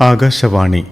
ആകാശവാണി.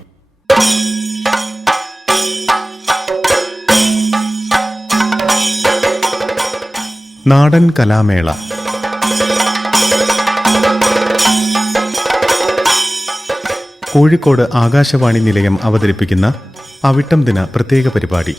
നാടൻ കലാമേള. കോഴിക്കോട് ആകാശവാണി നിലയം അവതരിപ്പിക്കുന്ന അവിട്ടം ദിന പ്രത്യേക പരിപാടി.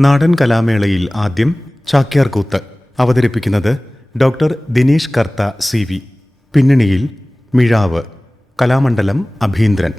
നാടൻ കലാമേളയിൽ ആദ്യം ചാക്യാർ കൂത്ത് അവതരിപ്പിക്കുന്നത് doctor Dinesh Kartha C V. പിന്നണിയിൽ മിഴാവ് കലാമണ്ഡലം അഭീന്ദ്രൻ.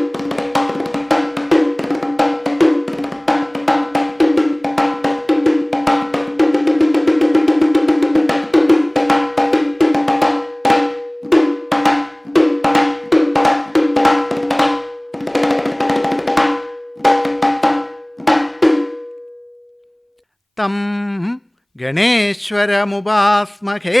ഗണേശ്വരമുപാസ്മഹേ.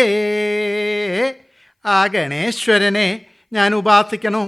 ആ ഗണേശ്വരനെ ഞാൻ ഉപാസിക്കണോ.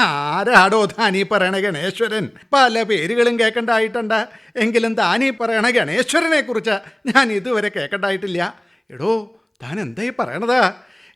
ആരാടോ താനീ പറയണ ഗണേശ്വരൻ? പല പേരുകളും കേൾക്കണ്ടായിട്ടുണ്ട് എങ്കിലും താനീ പറയണ ഗണേശ്വരനെ കുറിച്ച് ഞാൻ ഇതുവരെ കേൾക്കണ്ടായിട്ടില്ല എടോ താൻ എന്തായി പറയണത്?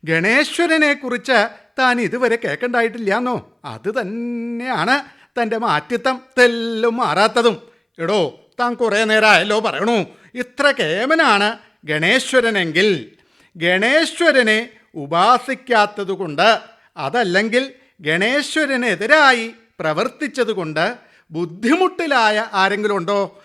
ഗണേശ്വരനെ കുറിച്ച് താൻ ഇതുവരെ കേൾക്കണ്ടായിട്ടില്ല എന്നോ അത് തന്നെയാണ് തന്റെ മാറ്റിത്തം തെല്ലും മാറാത്തതും. എടോ താൻ കുറേ നേരമായല്ലോ പറയണു. ഇത്ര കേമനാണ് ഗണേശ്വരനെങ്കിൽ. ഗണേശ്വരനെ ഉപാസിക്കാത്തതുകൊണ്ട് അതല്ലെങ്കിൽ ഗണേശ്വരനെതിരായി പ്രവർത്തിച്ചതുകൊണ്ട് ബുദ്ധിമുട്ടിലായ ആരെങ്കിലും ഉണ്ടോ?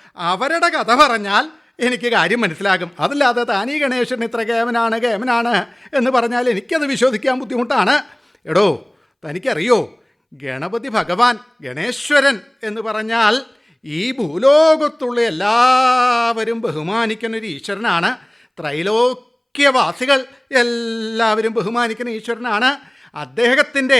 അവരുടെ കഥ പറഞ്ഞാൽ എനിക്ക് കാര്യം മനസ്സിലാകും. അതല്ലാതെ താനീ ഗണേശൻ ഇത്ര കേമനാണ് കേമനാണ് എന്ന് പറഞ്ഞാൽ എനിക്കത് വിശ്വസിക്കാൻ ബുദ്ധിമുട്ടാണ്. എടോ തനിക്കറിയോ ഗണപതി ഭഗവാൻ ഗണേശ്വരൻ എന്ന് പറഞ്ഞാൽ ഈ ഭൂലോകത്തുള്ള എല്ലാവരും ബഹുമാനിക്കുന്ന ഒരു ഈശ്വരനാണ്. ത്രൈലോക്യവാസികൾ എല്ലാവരും ബഹുമാനിക്കുന്ന ഈശ്വരനാണ്. അദ്ദേഹത്തിന്റെ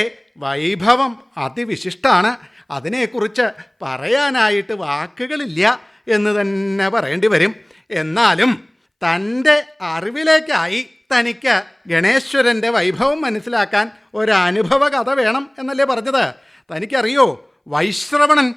വൈഭവം അതിവിശിഷ്ടമാണ് അതിനെക്കുറിച്ച് പറയാനായിട്ട് വാക്കുകളില്ല എന്ന് തന്നെ പറയേണ്ടി വരും. എന്നാലും തന്റെ അറിവിലേക്കായി തനിക്ക് ഗണേശ്വരന്റെ വൈഭവം മനസ്സിലാക്കാൻ ഒരനുഭവ കഥ വേണം എന്നല്ലേ പറഞ്ഞത്. തനിക്കറിയോ വൈശ്രവണൻ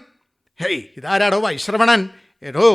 ഹേയ് ഇതാരാടോ വൈശ്രവണൻ? എടോ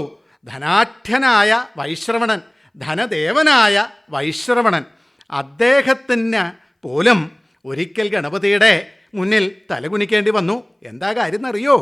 ധനാഠ്യനായ വൈശ്രവണൻ ധനദേവനായ വൈശ്രവണൻ. അദ്ദേഹത്തിന് പോലും ഒരിക്കൽ ഗണപതിയുടെ മുന്നിൽ തലകുനിക്കേണ്ടി വന്നു. എന്താ കാര്യം എന്നറിയോ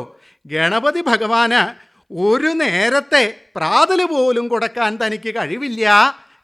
ഗണപതി ഭഗവാന് ഒരു നേരത്തെ പ്രാതൽ പോലും കൊടുക്കാൻ തനിക്ക് കഴിവില്ല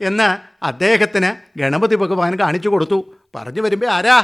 എന്ന് അദ്ദേഹത്തിന് ഗണപതി ഭഗവാൻ കാണിച്ചു കൊടുത്തു. പറഞ്ഞു വരുമ്പോൾ ആരാ?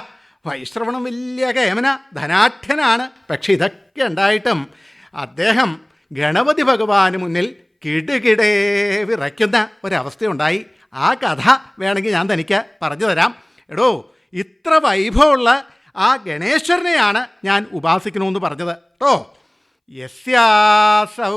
വൈശ്രവണം വലിയ കേമന ധനാഠ്യനാണ് പക്ഷെ ഇതൊക്കെ ഉണ്ടായിട്ടും അദ്ദേഹം ഗണപതി ഭഗവാന് മുന്നിൽ കിടുകിടേ വിറയ്ക്കുന്ന ഒരവസ്ഥയുണ്ടായി. ആ കഥ വേണമെങ്കിൽ ഞാൻ തനിക്ക് പറഞ്ഞു തരാം. എടോ ഇത്ര വൈഭവമുള്ള ആ ഗണേശ്വരനെയാണ് ഞാൻ ഉപാസിക്കണമെന്ന് പറഞ്ഞത്. കേട്ടോ യസ്യാസൗ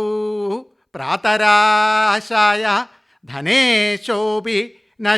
പ്രാതരാശായ ധനേശോപി ന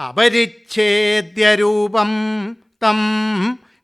അപരിച്ഛേദ്യരൂപം തം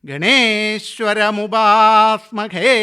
ഗണേശ്വരമുപാസ്മഹേ.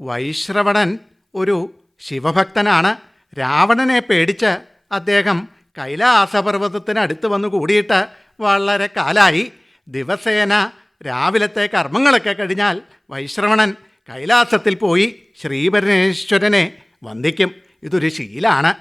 വൈശ്രവണൻ ഒരു ശിവഭക്തനാണ്. രാവണനെ പേടിച്ച് അദ്ദേഹം കൈലാസപർവതത്തിനടുത്ത് വന്നു കൂടിയിട്ട് വളരെ കാലായി. ദിവസേന രാവിലത്തെ കർമ്മങ്ങളൊക്കെ കഴിഞ്ഞാൽ വൈശ്രവണൻ കൈലാസത്തിൽ പോയി ശ്രീപരമേശ്വരനെ വന്ദിക്കും. ഇതൊരു ശീലാണ്.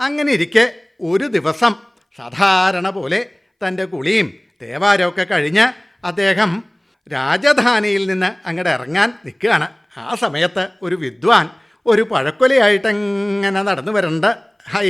അങ്ങനെ ഇരിക്കെ ഒരു ദിവസം സാധാരണ പോലെ തന്റെ കുളിയും തേവാരമൊക്കെ കഴിഞ്ഞ് അദ്ദേഹം രാജധാനിയിൽ നിന്ന് അങ്ങോട്ട് ഇറങ്ങാൻ നിൽക്കുകയാണ്. ആ സമയത്ത് ഒരു വിദ്വാൻ ഒരു പഴക്കൊലയായിട്ട് എങ്ങനെ നടന്നു വരണ്ട്. ഹൈ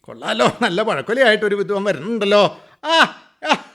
കൊള്ളാലോ നല്ല പഴക്കൊലയായിട്ട് ഒരു വിദ്വാൻ വരുന്നുണ്ടല്ലോ ആ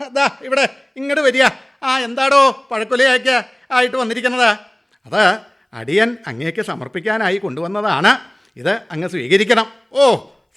അതാ ഇവിടെ ഇങ്ങോട്ട് വരിക. ആ എന്താടോ പഴക്കൊലയാക്കിയ ആയിട്ട് വന്നിരിക്കുന്നത്? അത് അടിയൻ അങ്ങേക്ക് സമർപ്പിക്കാനായി കൊണ്ടുവന്നതാണ്. ഇത് അങ്ങ് സ്വീകരിക്കണം. ഓ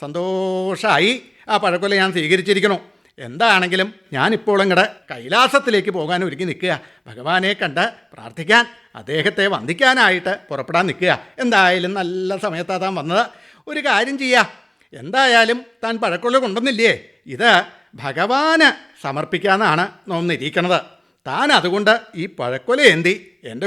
സന്തോഷമായി ആ പഴക്കൊല ഞാൻ സ്വീകരിച്ചിരിക്കണു എന്താണെങ്കിലും ഞാനിപ്പോൾ ഇങ്ങടെ കൈലാസത്തിലേക്ക് പോകാൻ ഒരുങ്ങി നിൽക്കുക. ഭഗവാനെ കണ്ട് പ്രാർത്ഥിക്കാൻ അദ്ദേഹത്തെ വന്ദിക്കാനായിട്ട് പുറപ്പെടാൻ നിൽക്കുക. എന്തായാലും നല്ല സമയത്താണ് താൻ വന്നത്. ഒരു കാര്യം ചെയ്യുക എന്തായാലും താൻ പഴക്കൊള്ള കൊണ്ടുവന്നില്ലേ? ഇത് ഭഗവാന് സമർപ്പിക്കാനാണ് നോന്നിരിക്കണത് താൻ അതുകൊണ്ട് ഈ പഴക്കൊല എന്തി? എന്റെ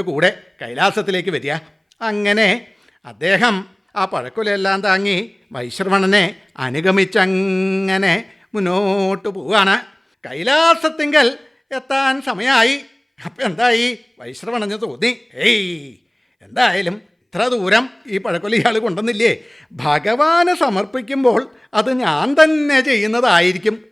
കൂടെ കൈലാസത്തിലേക്ക് വരിക. അങ്ങനെ അദ്ദേഹം ആ പഴക്കൊലയെല്ലാം താങ്ങി വൈശ്രവണനെ അനുഗമിച്ചങ്ങനെ മുന്നോട്ട് പോവാണ് കൈലാസത്തിങ്കൽ എത്താൻ സമയമായി അപ്പം എന്തായി? വൈശ്രവണന് തോന്നി. ഏയ് എന്തായാലും ഇത്ര ദൂരം ഈ പഴക്കൊല ഇയാൾ കൊണ്ടുവന്നില്ലേ? ഭഗവാന് സമർപ്പിക്കുമ്പോൾ അത് ഞാൻ തന്നെ ചെയ്യുന്നതായിരിക്കും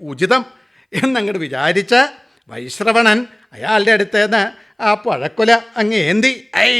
ഉചിതം. എന്നങ്ങോട്ട് വിചാരിച്ച് വൈശ്രവണൻ അയാളുടെ അടുത്തേന്ന് ആ പഴക്കൊല അങ്ങ് ഏന്തി. ഐ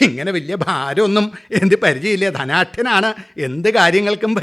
ഇങ്ങനെ വലിയ ഭാരമൊന്നും എന്ത് പരിചയമില്ല. ധനാഠ്യനാണ്. എന്ത് കാര്യങ്ങൾക്കും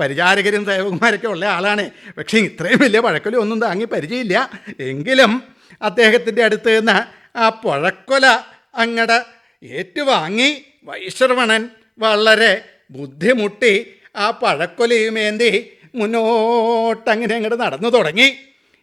പരിചാരകരും സേവകന്മാരൊക്കെ ഉള്ള ആളാണ്. പക്ഷേ ഇത്രയും വലിയ പഴക്കൊല ഒന്നും താങ്ങി പരിചയമില്ല. എങ്കിലും അദ്ദേഹത്തിന്റെ അടുത്ത് നിന്ന് ആ പഴക്കൊല അങ്ങടെ ഏറ്റുവാങ്ങി. വൈശ്രവണൻ വളരെ ബുദ്ധിമുട്ടി ആ പഴക്കൊലയുമേന്തി മുന്നോട്ടങ്ങനെ അങ്ങോട്ട് നടന്നു തുടങ്ങി.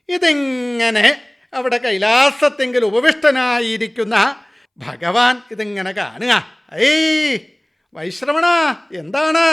ഇതിങ്ങനെ അവിടെ കൈലാസത്തെങ്കിൽ ഉപവിഷ്ടനായിരിക്കുന്ന ഭഗവാൻ ഇതിങ്ങനെ കാണുക. ഏയ് വൈശ്രവണ എന്താണ്?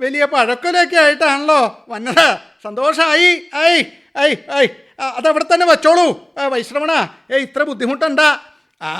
വലിയ പഴക്കൊലൊക്കെ ആയിട്ടാണല്ലോ വന്നത്. സന്തോഷമായി ഐ ഐ ഐ അതവിടെ തന്നെ വച്ചോളൂ. വൈശ്രവണ ഏയ് ഇത്ര ബുദ്ധിമുട്ടണ്ട. ആ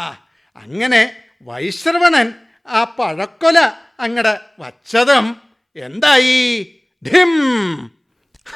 അങ്ങനെ വൈശ്രവണൻ ആ പഴക്കൊല അങ്ങടെ വച്ചതും എന്തായി? ധിം.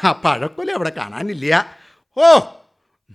ആ പഴക്കൊല അവിടെ കാണാനില്ല. ഓ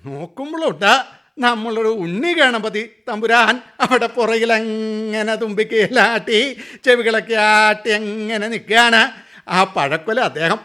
നോക്കുമ്പോഴുണ്ട് നമ്മളൊരു ഉണ്ണി ഗണപതി തമ്പുരാൻ അവിടെ പുറകിൽ അങ്ങനെ തുമ്പിക്കയിലാട്ടി ചെവികളൊക്കെ ആട്ടി അങ്ങനെ നിൽക്കുകയാണ്. ആ പഴക്കൊല അദ്ദേഹം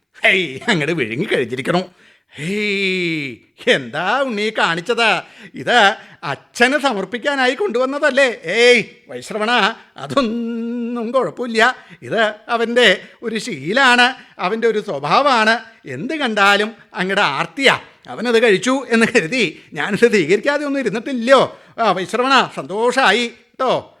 ഹൈ അങ്ങോട്ട് വിഴുങ്ങി കഴിച്ചിരിക്കണു ഹേയ് എന്താ ഉണ്ണി കാണിച്ചത്? ഇത് അച്ഛന് സമർപ്പിക്കാനായി കൊണ്ടുവന്നതല്ലേ? ഏയ് വൈശ്രവണ അതൊന്നും കുഴപ്പമില്ല. ഇത് അവന്റെ ഒരു ശീലാണ് അവന്റെ ഒരു സ്വഭാവമാണ്. എന്ത് കണ്ടാലും അങ്ങടെ ആർത്തിയാ. അവനത് കഴിച്ചു എന്ന് കരുതി ഞാനിത് സ്വീകരിക്കാതെ ഒന്നും ഇരുന്നിട്ടില്ലയോ? ആ വൈശ്രവണ സന്തോഷമായി കേട്ടോ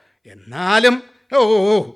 എന്നാലും ഓ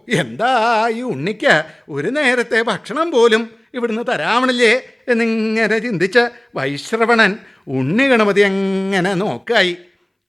എന്താ ഈ ഉണ്ണിക്ക് ഒരു നേരത്തെ ഭക്ഷണം പോലും ഇവിടുന്ന് തരാമണില്ലേ എന്നിങ്ങനെ ചിന്തിച്ച് വൈശ്രവണൻ ഉണ്ണി ഗണപതി എങ്ങനെ നോക്കായി.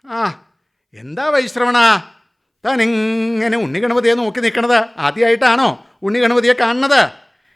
ആ എന്താ വൈശ്രവണ? താൻ ഇങ്ങനെ ഉണ്ണി ഗണപതിയെ നോക്കി നിൽക്കണത് ആദ്യമായിട്ടാണോ ഉണ്ണി ഗണപതിയെ കാണുന്നത്?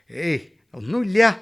ഏയ് ഒന്നുമില്ല.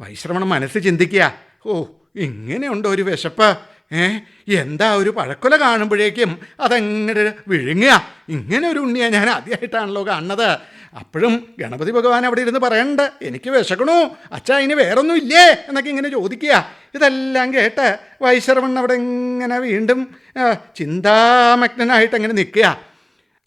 വൈശ്രവണം മനസ്സ് ചിന്തിക്കുക. ഓ ഇങ്ങനെയുണ്ടോ ഒരു വിശപ്പ്? ഏ എന്താ ഒരു പഴക്കൊല കാണുമ്പോഴേക്കും അതങ്ങനെ വിഴുങ്ങുക? ഇങ്ങനെ ഒരു ഉണ്ണിയാണ് ഞാൻ ആദ്യമായിട്ടാണല്ലോ കാണുന്നത്. അപ്പോഴും ഗണപതി ഭഗവാൻ അവിടെ ഇരുന്ന് പറയണ്ട എനിക്ക് വിശക്കണു. അച്ഛാ ഇനി വേറൊന്നും ഇല്ലേ എന്നൊക്കെ ഇങ്ങനെ ചോദിക്കുക. ഇതെല്ലാം കേട്ട് വൈശ്രവൺ അവിടെ ഇങ്ങനെ വീണ്ടും ചിന്താമഗ്നനായിട്ട് അങ്ങനെ നിൽക്കുക.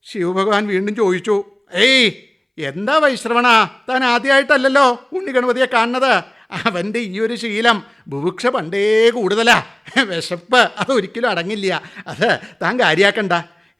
ശിവഭഗവാൻ വീണ്ടും ചോദിച്ചു ഏയ് എന്താ വൈശ്രവണ? താൻ ആദ്യമായിട്ടല്ലല്ലോ ഉണ്ണി ഗണപതിയെ കാണുന്നത്. അവന്റെ ഈ ഒരു ശീലം ബുഭുക്ഷ പണ്ടേ കൂടുതലാ. വിശപ്പ് അതൊരിക്കലും അടങ്ങില്ല. അത് താൻ കാര്യാക്കണ്ട.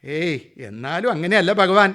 ഏയ് എന്നാലും അങ്ങനെയല്ല ഭഗവാൻ.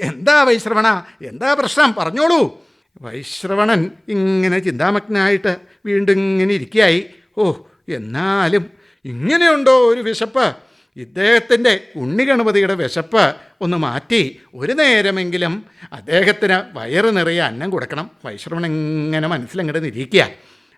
എന്താ വൈശ്രവണ? എന്താ പ്രശ്നം? പറഞ്ഞോളൂ. വൈശ്രവണൻ ഇങ്ങനെ ചിന്താമഗ്നായിട്ട് വീണ്ടും ഇങ്ങനെ ഇരിക്കുകയായി. ഓ എന്നാലും ഇങ്ങനെയുണ്ടോ ഒരു വിശപ്പ്? ഇദ്ദേഹത്തിന്റെ ഉണ്ണിഗണപതിയുടെ വിശപ്പ് ഒന്ന് മാറ്റി ഒരു നേരമെങ്കിലും അദ്ദേഹത്തിന് വയറ് നിറയെ അന്നം കൊടുക്കണം. വൈശ്രവൺ ഇങ്ങനെ മനസ്സിലങ്ങോട്ട് നിരീക്കുക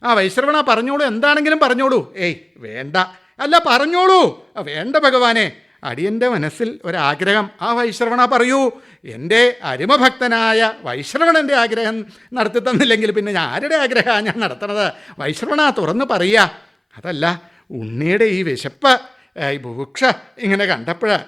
ആ വൈശ്രവണ പറഞ്ഞോളൂ. എന്താണെങ്കിലും പറഞ്ഞോളൂ. ഏയ് വേണ്ട. അല്ല പറഞ്ഞോളൂ. വേണ്ട ഭഗവാനെ. അടിയന്റെ മനസ്സിൽ ഒരാഗ്രഹം. ആ വൈശ്രവണ പറയൂ എന്റെ അരുമഭക്തനായ വൈശ്രവണന്റെ ആഗ്രഹം നടത്തി തന്നില്ലെങ്കിൽ പിന്നെ ഞാൻ ആരുടെ ആഗ്രഹമാണ് ഞാൻ നടത്തണത്? വൈശ്രവണ തുറന്ന് പറയുക. അതല്ല ഉണ്ണിയുടെ ഈ വിശപ്പ് ഈ ബുഭുക്ഷ ഇങ്ങനെ കണ്ടപ്പോൾ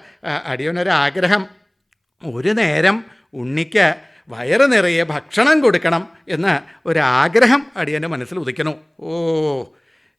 അടിയനൊരാഗ്രഹം. ഒരു നേരം ഉണ്ണിക്ക് വയറ് നിറയെ ഭക്ഷണം കൊടുക്കണം എന്ന് ഒരാഗ്രഹം അടിയന്റെ മനസ്സിൽ ഉദിക്കണു ഓ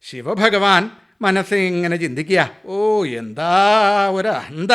ശിവഭഗവാൻ മനസ്സിൽ ഇങ്ങനെ ചിന്തിക്കുക. ഓ എന്താ ഒരു അഹന്ത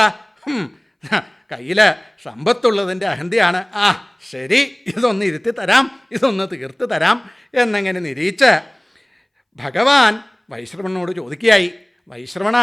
കയ്യിൽ സമ്പത്തുള്ളതിന്റെ അഹന്തയാണ്. ആ ശരി ഇതൊന്ന് ഇരുത്തി തരാം ഇതൊന്ന് തീർത്ത് തരാം എന്നങ്ങനെ നിരീച്ച് ഭഗവാൻ വൈശ്രവണനോട് ചോദിക്കുകയായി. വൈശ്രവണ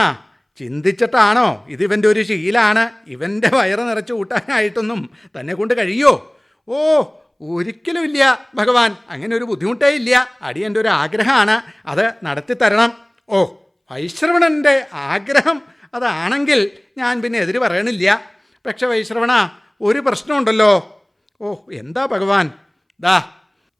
ചിന്തിച്ചിട്ടാണോ? ഇത് ഇവന്റെ ഒരു ശീലാണ്. ഇവന്റെ വയറ് നിറച്ച് കൂട്ടാനായിട്ടൊന്നും തന്നെ കൊണ്ട് കഴിയോ? ഓ ഒരിക്കലുമില്ല ഭഗവാൻ. അങ്ങനെ ഒരു ബുദ്ധിമുട്ടേ ഇല്ല. അടിയന്റെ ഒരു ആഗ്രഹമാണ്. അത് നടത്തി തരണം. ഓ വൈശ്രവണന്റെ ആഗ്രഹം അതാണെങ്കിൽ ഞാൻ പിന്നെ എതിര് പറയണില്ല. പക്ഷെ വൈശ്രവണ ഒരു പ്രശ്നമുണ്ടല്ലോ. ഓ എന്താ ഭഗവാൻ? ദാ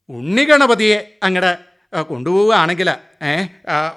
ഉണ്ണിഗണപതിയെ അങ്ങടെ കൊണ്ടുപോവുകയാണെങ്കിൽ ഏ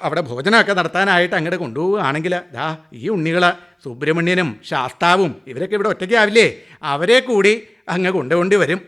അവിടെ ഭോജനമൊക്കെ നടത്താനായിട്ട് അങ്ങോട്ട് കൊണ്ടുപോവുകയാണെങ്കിൽ ദാ ഈ ഉണ്ണികൾ സുബ്രഹ്മണ്യനും ശാസ്താവും ഇവരൊക്കെ ഇവിടെ ഒറ്റയ്ക്കാവില്ലേ അവരെ കൂടി അങ്ങ് കൊണ്ടുകൊണ്ടി വരും.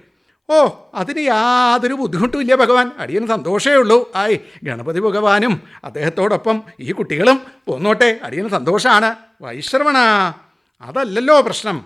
ഓ അതിന് യാതൊരു ബുദ്ധിമുട്ടുമില്ല ഭഗവാൻ. അടിയന് സന്തോഷമേ ഉള്ളൂ. ആയി ഗണപതി ഭഗവാനും അദ്ദേഹത്തോടൊപ്പം ഈ കുട്ടികളും പോന്നോട്ടെ. അടിയന് സന്തോഷമാണ് വൈശ്രവണ അതല്ലല്ലോ പ്രശ്നം.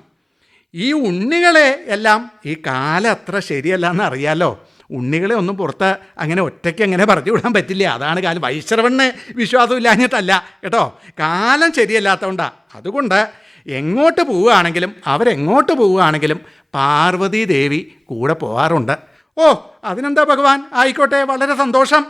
ഈ ഉണ്ണികളെ എല്ലാം ഈ കാലം അത്ര ശരിയല്ല എന്ന് അറിയാലോ? ഉണ്ണികളെ ഒന്നും പുറത്ത് അങ്ങനെ ഒറ്റയ്ക്ക് അങ്ങനെ പറഞ്ഞു വിടാൻ പറ്റില്ല. അതാണ് കാലം. വൈശ്രവണ്ണെ വിശ്വാസമില്ലാഞ്ഞിട്ടല്ല. കേട്ടോ? കാലം ശരിയല്ലാത്തതുകൊണ്ടാണ് അതുകൊണ്ട് എങ്ങോട്ട് പോവുകയാണെങ്കിലും അവരെങ്ങോട്ട് പോവുകയാണെങ്കിലും പാർവതി ദേവി കൂടെ പോകാറുണ്ട് ഓ അതിനെന്താ ഭഗവാൻ? ആയിക്കോട്ടെ വളരെ സന്തോഷം.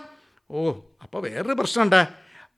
ഓ അപ്പോൾ വേറൊരു പ്രശ്നമുണ്ട്.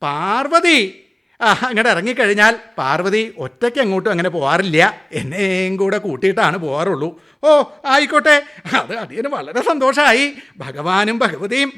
പാർവതി അങ്ങോട്ട് ഇറങ്ങിക്കഴിഞ്ഞാൽ പാർവതി ഒറ്റയ്ക്ക് അങ്ങോട്ടും അങ്ങനെ പോകാറില്ല എന്നെയും കൂടെ കൂട്ടിയിട്ടാണ് പോകാറുള്ളൂ ഓ ആയിക്കോട്ടെ. അത് അടിയന് വളരെ സന്തോഷമായി ഭഗവാനും ഭഗവതിയും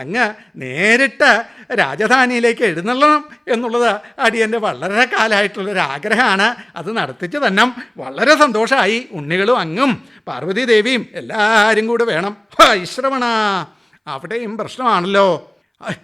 അങ്ങ് നേരിട്ട് രാജധാനിയിലേക്ക് എഴുന്നള്ളണം എന്നുള്ളത് അടിയന്റെ വളരെ കാലമായിട്ടുള്ളൊരാഗ്രഹമാണ് അത് നടത്തിച്ച് തന്നെ വളരെ സന്തോഷമായി ഉണ്ണികളും അങ്ങും പാർവതി ദേവിയും എല്ലാവരും കൂടെ വേണം. ഐശ്രവണ അവിടെയും പ്രശ്നമാണല്ലോ.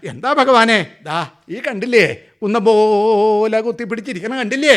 എന്താ ഭഗവാനെ? ദാ ഈ കണ്ടില്ലേ? കുന്ന പോലെ കുത്തിപ്പിടിച്ചിരിക്കണ കണ്ടില്ലേ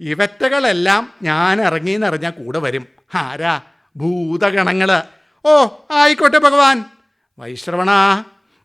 ഇവറ്റകളെല്ലാം ഞാൻ ഇറങ്ങി എന്നറിഞ്ഞാൽ കൂടെ വരും. ആരാ? ഭൂതഗണങ്ങൾ ഓ ആയിക്കോട്ടെ ഭഗവാൻ. വൈശ്രവണ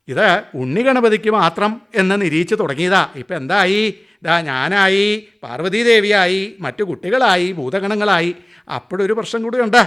ഇത് ഉണ്ണിഗണപതിക്ക് മാത്രം എന്ന് നിരീച്ച് തുടങ്ങിയതാ. ഇപ്പം എന്തായി? ഇതാ ഞാനായി പാർവതീദേവിയായി മറ്റു കുട്ടികളായി ഭൂതഗണങ്ങളായി. അപ്പോഴൊരു പ്രശ്നം കൂടിയുണ്ട്.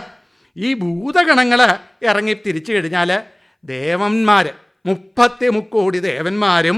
ഈ ഭൂതഗണങ്ങൾ ഇറങ്ങി തിരിച്ചു കഴിഞ്ഞാൽ ദേവന്മാർ മുപ്പത്തി മുക്കോടി ദേവന്മാരും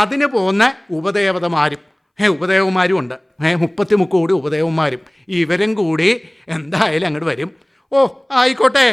അതിന് പോകുന്ന ഉപദേവതമാരും. ഏ ഉപദേവന്മാരും ഉണ്ട്. ഏ മുപ്പത്തി മുക്കോടി ഉപദേവന്മാരും. ഇവരും കൂടി എന്തായാലും അങ്ങോട്ട് വരും. ഓ ആയിക്കോട്ടെ.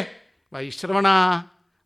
വൈശ്രവണ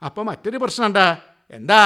അപ്പം മറ്റൊരു പ്രശ്നമുണ്ട്. എന്താ?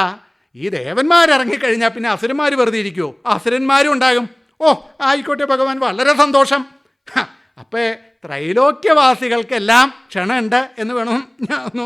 ഈ ദേവന്മാരിറങ്ങിക്കഴിഞ്ഞാൽ പിന്നെ അസുരന്മാർ വെറുതെ ഇരിക്കുമോ അസുരന്മാരും ഉണ്ടാകും. ഓ ആയിക്കോട്ടെ ഭഗവാൻ വളരെ സന്തോഷം. അപ്പോൾ അപ്പേ ത്രൈലോക്യവാസികൾക്കെല്ലാം ക്ഷണമുണ്ട് എന്ന് വേണം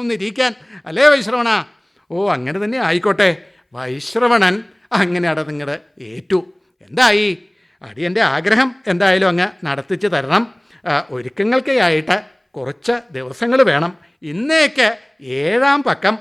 ഒന്നിരിക്കാൻ. അല്ലേ വൈശ്രവണ? ഓ അങ്ങനെ തന്നെ ആയിക്കോട്ടെ. വൈശ്രവണൻ അങ്ങനെ അട നിങ്ങളുടെ ഏറ്റു. എന്തായി? അടിയന്റെ ആഗ്രഹം എന്തായാലും അങ്ങ് നടത്തിച്ച് തരണം. ഒരുക്കങ്ങൾക്കേ ഒരുക്കങ്ങൾക്കായിട്ട് കുറച്ച് ദിവസങ്ങൾ വേണം. ഇന്നേക്ക് ഏഴാം പക്കം.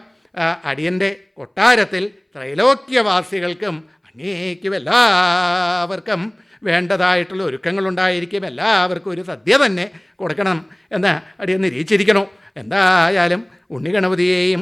അടിയന്റെ കൊട്ടാരത്തിൽ ത്രൈലോക്യവാസികൾക്കും അങ്ങേക്കും എല്ലാവർക്കും വേണ്ടതായിട്ടുള്ള ഒരുക്കങ്ങളുണ്ടായിരിക്കും. എല്ലാവർക്കും ഒരു സദ്യ തന്നെ കൊടുക്കണം എന്ന് അടിയൻ നിരീക്ഷിച്ചിരിക്കണു. എന്തായാലും ഉണ്ണിഗണപതിയെയും ഗണപതിയെയും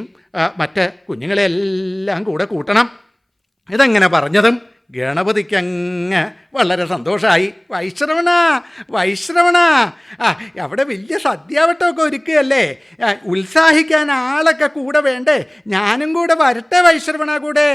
മറ്റ് കുഞ്ഞുങ്ങളെല്ലാം കൂടെ കൂട്ടണം. ഇതെങ്ങനെ പറഞ്ഞതും ഗണപതിക്കങ്ങ് വളരെ സന്തോഷമായി വൈശ്രവണ വൈശ്രവണ ആ അവിടെ വലിയ സദ്യാവട്ടമൊക്കെ ഒരുക്കുകയല്ലേ? ഉത്സാഹിക്കാൻ ആളൊക്കെ കൂടെ വേണ്ടേ? ഞാനും കൂടെ വരട്ടെ വൈശ്രവണ കൂടെ?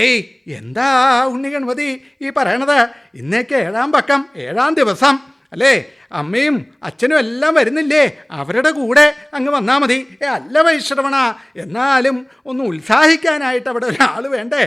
ഏയ് എന്താ ഉണ്ണി ഗണപതി ഈ പറയണത്? ഇന്നേക്ക് ഏഴാം പക്കം ഏഴാം ദിവസം. അല്ലേ? അമ്മയും അച്ഛനും എല്ലാം വരുന്നില്ലേ? അവരുടെ കൂടെ അങ്ങ് വന്നാൽ മതി. ഏ അല്ല വൈശ്രവണ എന്നാലും ഒന്ന് ഉത്സാഹിക്കാനായിട്ട് അവിടെ ഒരാൾ വേണ്ടേ?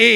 ഐ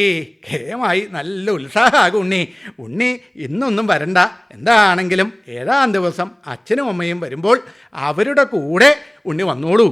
ഖേമായി നല്ല ഉത്സാഹമാകും ഉണ്ണി. ഉണ്ണി ഇന്നൊന്നും വരണ്ട. എന്താണെങ്കിലും ഏഴാം ദിവസം അച്ഛനും അമ്മയും വരുമ്പോൾ അവരുടെ കൂടെ ഉണ്ണി വന്നോളൂ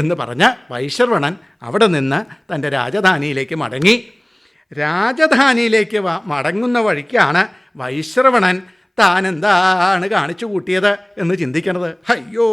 എന്ന് പറഞ്ഞ വൈശ്രവണൻ അവിടെ നിന്ന് തന്റെ രാജധാനിയിലേക്ക് മടങ്ങി. രാജധാനിയിലേക്ക് മടങ്ങുന്ന വഴിക്കാണ് വൈശ്രവണൻ താൻ എന്താണ് കാണിച്ചു കൂട്ടിയത് എന്ന് ചിന്തിക്കണത്? അയ്യോ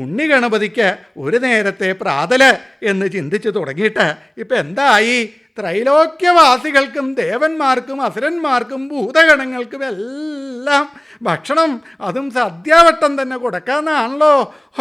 ഉണ്ണി ഗണപതിക്ക് ഒരു നേരത്തെ പ്രാതൽ എന്ന് ചിന്തിച്ചു തുടങ്ങിയിട്ട് ഇപ്പം എന്തായി? ത്രൈലോക്യവാസികൾക്കും ദേവന്മാർക്കും അസുരന്മാർക്കും ഭൂതഗണങ്ങൾക്കും എല്ലാം ഭക്ഷണം അതും സദ്യാവട്ടം തന്നെ കൊടുക്കാമെന്നാണല്ലോ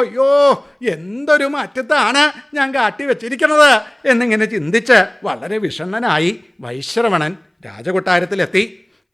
അയ്യോ എന്തൊരു മാറ്റത്താണ് ഞാൻ കാട്ടിവെച്ചിരിക്കുന്നത് എന്നിങ്ങനെ ചിന്തിച്ച് വളരെ വിഷണ്ണനായി വൈശ്രവണൻ രാജകൊട്ടാരത്തിലെത്തി.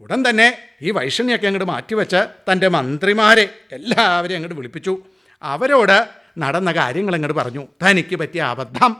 ഉടൻ തന്നെ ഈ വൈഷണ്യൊക്കെ അങ്ങോട്ട് മാറ്റിവെച്ച് തന്റെ മന്ത്രിമാരെ എല്ലാവരെയും അങ്ങോട്ട് വിളിപ്പിച്ചു. അവരോട് നടന്ന കാര്യങ്ങൾ അങ്ങോട്ട് പറഞ്ഞു. തനിക്ക് പറ്റിയ അബദ്ധം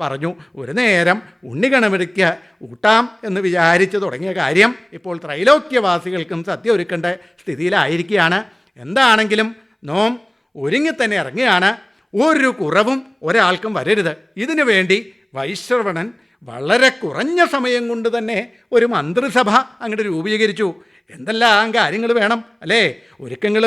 പറഞ്ഞു. ഒരു നേരം ഉണ്ണിഗണപതിക്ക് ഊട്ടാം എന്ന് വിചാരിച്ചു തുടങ്ങിയ കാര്യം ഇപ്പോൾ ത്രൈലോക്യവാസികൾക്കും സദ്യ ഒരുക്കേണ്ട സ്ഥിതിയിലായിരിക്കുകയാണ്. എന്താണെങ്കിലും നോം ഒരുങ്ങി തന്നെ ഇറങ്ങുകയാണ്. ഒരു കുറവും ഒരാൾക്കും വരരുത്. ഇതിനു വേണ്ടി വൈശ്രവണൻ വളരെ കുറഞ്ഞ സമയം കൊണ്ട് തന്നെ ഒരു മന്ത്രിസഭ അങ്ങോട്ട് രൂപീകരിച്ചു. എന്തെല്ലാം കാര്യങ്ങൾ വേണം അല്ലേ? ഒരുക്കങ്ങൾ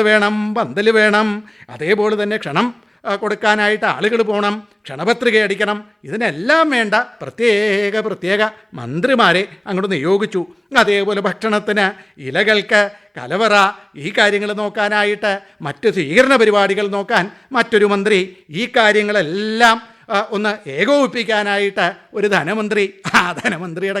വേണം പന്തൽ വേണം അതേപോലെ തന്നെ ക്ഷണം കൊടുക്കാനായിട്ട് ആളുകൾ പോകണം ക്ഷണപത്രിക അടിക്കണം ഇതിനെല്ലാം വേണ്ട പ്രത്യേക പ്രത്യേക മന്ത്രിമാരെ അങ്ങോട്ട് നിയോഗിച്ചു. അതേപോലെ ഭക്ഷണത്തിന് ഇലകൾക്ക് കലവറ ഈ കാര്യങ്ങൾ നോക്കാനായിട്ട് മറ്റ് സ്വീകരണ പരിപാടികൾ നോക്കാൻ മറ്റൊരു മന്ത്രി. ഈ കാര്യങ്ങളെല്ലാം ഒന്ന് ഏകോപിപ്പിക്കാനായിട്ട് ഒരു ധനമന്ത്രി. ആ ധനമന്ത്രിയുടെ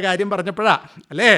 കാര്യം പറഞ്ഞപ്പോഴാണ് അല്ലേ?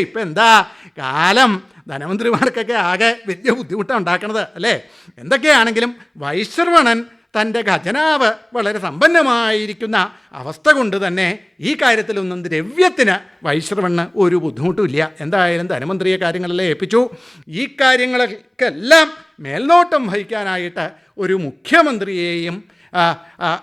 ഇപ്പം എന്താ? കാലം ധനമന്ത്രിമാർക്കൊക്കെ ആകെ വലിയ ബുദ്ധിമുട്ടാണ് ഉണ്ടാക്കണത് അല്ലേ? എന്തൊക്കെയാണെങ്കിലും വൈശ്രവണൻ തന്റെ ഖജനാവ് വളരെ സമ്പന്നമായിരിക്കുന്ന അവസ്ഥ കൊണ്ട് തന്നെ ഈ കാര്യത്തിലൊന്നും ദ്രവ്യത്തിന് വൈശ്രവണ് ഒരു ബുദ്ധിമുട്ടുമില്ല എന്തായാലും ധനമന്ത്രിയെ കാര്യങ്ങളെല്ലാം ഏൽപ്പിച്ചു. ഈ കാര്യങ്ങൾക്കെല്ലാം മേൽനോട്ടം വഹിക്കാനായിട്ട് ഒരു മുഖ്യമന്ത്രിയെയും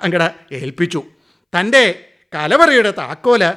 അങ്ങടെ ഏൽപ്പിച്ചു. തന്റെ കലവറയുടെ താക്കോൽ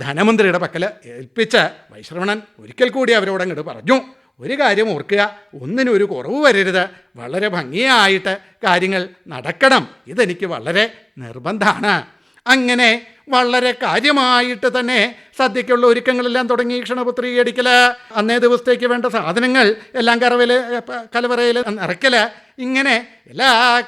ധനമന്ത്രിയുടെ പക്കൽ ഏൽപ്പിച്ച വൈശ്രവണൻ ഒരിക്കൽ കൂടി അവരോട് അങ്ങോട്ട് പറഞ്ഞു ഒരു കാര്യം ഓർക്കുക ഒന്നിനും ഒരു കുറവ് വരരുത്. വളരെ ഭംഗിയായിട്ട് കാര്യങ്ങൾ നടക്കണം. ഇതെനിക്ക് വളരെ നിർബന്ധമാണ് അങ്ങനെ വളരെ കാര്യമായിട്ട് തന്നെ സദ്യക്കുള്ള ഒരുക്കങ്ങളെല്ലാം തുടങ്ങി ക്ഷണപുത്രി അടിക്കൽ അന്നേ ദിവസത്തേക്ക് വേണ്ട സാധനങ്ങൾ എല്ലാം കറവയിൽ കലവറയിൽ നിറയ്ക്കൽ ഇങ്ങനെ എല്ലാ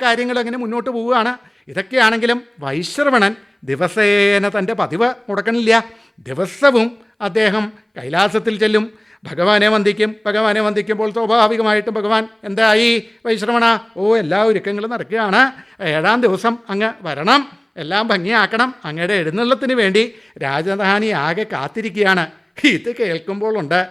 കാര്യങ്ങളും അങ്ങനെ മുന്നോട്ട് പോവുകയാണ്. ഇതൊക്കെയാണെങ്കിലും വൈശ്രവണൻ ദിവസേന തന്റെ പതിവ് മുടക്കണില്ല. ദിവസവും അദ്ദേഹം കൈലാസത്തിൽ ചെല്ലും. ഭഗവാനെ വന്ദിക്കും. ഭഗവാനെ വന്ദിക്കുമ്പോൾ സ്വാഭാവികമായിട്ടും ഭഗവാൻ എന്തായി? വൈശ്രവണ ഓ എല്ലാ ഒരുക്കങ്ങളും നടക്കുകയാണ്. ഏഴാം ദിവസം അങ്ങ് വരണം. എല്ലാം ഭംഗിയാക്കണം. അങ്ങയുടെ എഴുന്നള്ളത്തിന് വേണ്ടി രാജധാനി ആകെ കാത്തിരിക്കുകയാണ്. ഇത് കേൾക്കുമ്പോഴുണ്ട്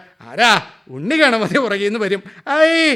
ആരാ? ഉണ്ണി ഗണപതി പുറകിൽ നിന്ന് വരും. ഐ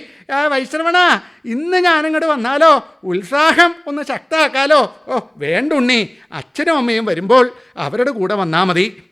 വൈശ്രവണ ഇന്ന് ഞാനിങ്ങോട്ട് വന്നാലോ? ഉത്സാഹം ഒന്ന് ശക്തമാക്കാലോ? ഓ വേണ്ട ഉണ്ണി. അച്ഛനും അമ്മയും വരുമ്പോൾ അവരുടെ കൂടെ വന്നാൽ മതി.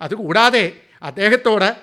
അതുകൂടാതെ അദ്ദേഹത്തോട്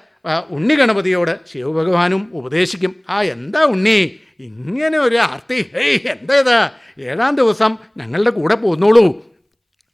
ഉണ്ണി ഗണപതിയോട് ശിവഭഗവാനും ഉപദേശിക്കും. ആ എന്താ ഉണ്ണി? ഇങ്ങനെ ഒരു ആർത്തി? ഹേയ് എന്താ ഇത്? ഏഴാം ദിവസം ഞങ്ങളുടെ കൂടെ പോന്നോളൂ.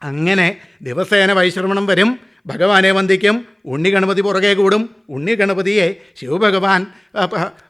അങ്ങനെ ദിവസേന വൈശ്രവണം വരും. ഭഗവാനെ വന്ദിക്കും. ഉണ്ണി ഗണപതി പുറകെ കൂടും. ഉണ്ണി ഗണപതിയെ ശിവഭഗവാൻ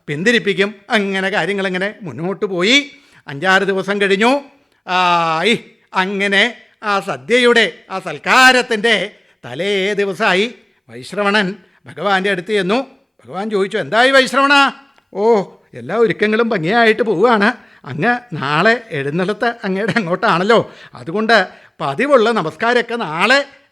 പിന്തിരിപ്പിക്കും. അങ്ങനെ കാര്യങ്ങളിങ്ങനെ മുന്നോട്ട് പോയി. അഞ്ചാറ് ദിവസം കഴിഞ്ഞു. ആയി. അങ്ങനെ ആ സദ്യയുടെ ആ സൽക്കാരത്തിന്റെ തലേ ദിവസമായി വൈശ്രവണൻ ഭഗവാന്റെ അടുത്ത് ചെന്നു. ഭഗവാൻ ചോദിച്ചു എന്തായി വൈശ്രവണ? ഓ എല്ലാ ഒരുക്കങ്ങളും ഭംഗിയായിട്ട് പോവുകയാണ്. അങ്ങ് നാളെ എഴുന്നള്ളത്ത് അങ്ങയുടെ അങ്ങോട്ടാണല്ലോ. അതുകൊണ്ട് പതിവുള്ള നമസ്കാരമൊക്കെ നാളെ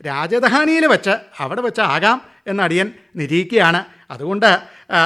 രാജധാനിയിൽ വെച്ച് അവിടെ വെച്ച് ആകാം എന്ന് അടിയൻ നിരീക്കുകയാണ് അതുകൊണ്ട്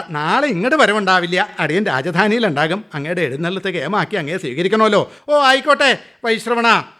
നാളെ ഇങ്ങോട്ട് വരവുണ്ടാവില്ല. അടിയൻ രാജധാനിയിലുണ്ടാകും. അങ്ങയുടെ എഴുന്നള്ളത്ത് കേമാക്കി അങ്ങയെ സ്വീകരിക്കണമല്ലോ. ഓ ആയിക്കോട്ടെ വൈശ്രവണ.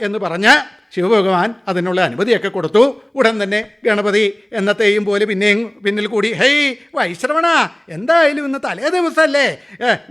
എന്ന് പറഞ്ഞ് ശിവഭഗവാൻ അതിനുള്ള അനുമതിയൊക്കെ കൊടുത്തു. ഉടൻ തന്നെ ഗണപതി എന്നത്തെയും പോലെ പിന്നെയും പിന്നിൽ കൂടി ഹേയ് വൈശ്രവണ എന്തായാലും ഇന്ന് തലേ ദിവസമല്ലേ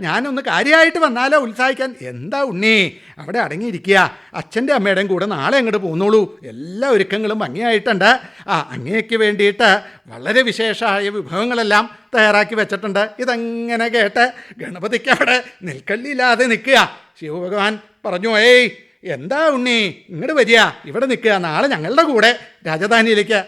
ഞാനൊന്ന് കാര്യമായിട്ട് വന്നാലോ ഉത്സാഹിക്കാൻ? എന്താ ഉണ്ണി അവിടെ അടങ്ങിയിരിക്കുക. അച്ഛന്റെ അമ്മയുടെയും കൂടെ നാളെ അങ്ങോട്ട് പോന്നോളൂ. എല്ലാ ഒരുക്കങ്ങളും ഭംഗിയായിട്ടുണ്ട്. ആ അങ്ങേക്ക് വേണ്ടിയിട്ട് വളരെ വിശേഷമായ വിഭവങ്ങളെല്ലാം തയ്യാറാക്കി വെച്ചിട്ടുണ്ട്. ഇതങ്ങനെ കേട്ട് ഗണപതിക്ക് അവിടെ നിൽക്കല്ലില്ലാതെ നിൽക്കുക? ശിവഭഗവാൻ പറഞ്ഞു ഏയ് എന്താ ഉണ്ണി? ഇങ്ങോട്ട് വരിക. ഇവിടെ നിൽക്കുക. നാളെ ഞങ്ങളുടെ കൂടെ രാജധാനിയിലേക്ക്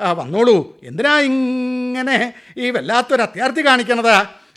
വന്നോളൂ. എന്തിനാ ഇങ്ങനെ ഈ വല്ലാത്തൊരു അത്യാർത്ഥി കാണിക്കണത്?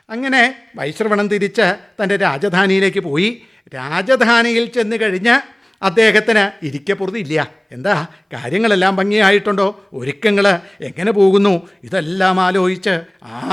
അങ്ങനെ വൈശ്രവണം തിരിച്ച് തന്റെ രാജധാനിയിലേക്ക് പോയി. രാജധാനിയിൽ ചെന്ന് കഴിഞ്ഞ് അദ്ദേഹത്തിന് ഇരിക്കപ്പുറത്ത് ഇല്ല. എന്താ കാര്യങ്ങളെല്ലാം ഭംഗിയായിട്ടുണ്ടോ? ഒരുക്കങ്ങൾ എങ്ങനെ പോകുന്നു? ഇതെല്ലാം ആലോചിച്ച്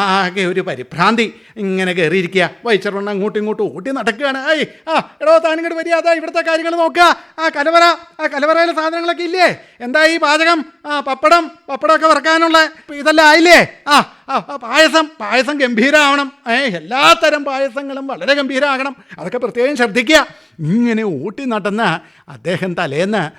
ആകെ ഒരു പരിഭ്രാന്തി ഇങ്ങനെ കയറിയിരിക്കുക. വൈച്ചറവണ്ണ അങ്ങോട്ടും ഇങ്ങോട്ടും ഓട്ടി നടക്കുകയാണ്. ഏയ് ആ എടോ താനിങ്ങോട്ട് വരിക. അതാ ഇവിടുത്തെ കാര്യങ്ങൾ നോക്കുക. ആ കലവറ ആ കലവറയിലെ സാധനങ്ങളൊക്കെ ഇല്ലേ? എന്താ ഈ പാചകം? ആ പപ്പടം പപ്പടമൊക്കെ വറക്കാനുള്ള ഇതെല്ലാം ആയില്ലേ? ആ, പായസം പായസം ഗംഭീരമാവണം ഏ എല്ലാത്തരം പായസങ്ങളും വളരെ ഗംഭീരമാകണം അതൊക്കെ പ്രത്യേകം ശ്രദ്ധിക്കുക. ഇങ്ങനെ ഊട്ടി നടന്ന് അദ്ദേഹം തലേന്ന്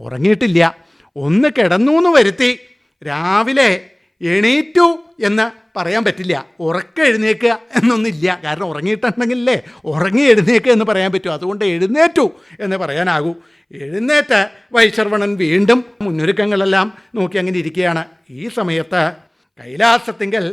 ഉറങ്ങിയിട്ടില്ല. ഒന്ന് കിടന്നു എന്ന് വരുത്തി. രാവിലെ എണീറ്റു എന്ന് പറയാൻ പറ്റില്ല. ഉറക്കം എഴുന്നേക്കുക എന്നൊന്നില്ല. കാരണം ഉറങ്ങിയിട്ടുണ്ടെങ്കിലേ ഉറങ്ങി എഴുന്നേക്കുക എന്ന് പറയാൻ പറ്റും. അതുകൊണ്ട് എഴുന്നേറ്റു എന്ന് പറയാനാകൂ. എഴുന്നേറ്റ് വൈശർവണൻ വീണ്ടും മുന്നൊരുക്കങ്ങളെല്ലാം നോക്കി അങ്ങനെ ഇരിക്കുകയാണ്. ഈ സമയത്ത് കൈലാസത്തിങ്കൽ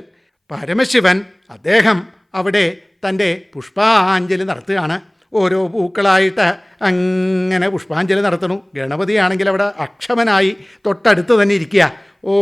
പരമശിവൻ അദ്ദേഹം അവിടെ തന്റെ പുഷ്പാഞ്ജലി നടത്തുകയാണ്. ഓരോ പൂക്കളായിട്ട് അങ്ങനെ പുഷ്പാഞ്ജലി നടത്തണു ഗണപതിയാണെങ്കിൽ അവിടെ അക്ഷമനായി തൊട്ടടുത്ത് തന്നെ ഇരിക്കുക. ഓ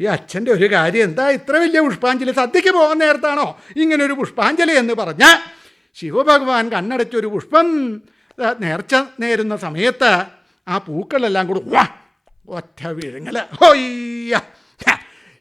ഈ അച്ഛന്റെ ഒരു കാര്യം എന്താ? ഇത്ര വലിയ പുഷ്പാഞ്ജലി സദ്യയ്ക്ക് പോകാൻ നേരത്താണോ? ഇങ്ങനെ ഒരു പുഷ്പാഞ്ജലി എന്ന് പറഞ്ഞ് ശിവഭഗവാൻ കണ്ണടച്ചൊരു പുഷ്പം നേർച്ച നേരുന്ന സമയത്ത് ആ പൂക്കളെല്ലാം കൂടെ ഒറ്റ വിഴുങ്ങൽ. ഹൊയ്യ!